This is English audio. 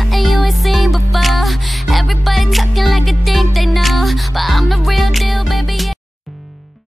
I love you something ain't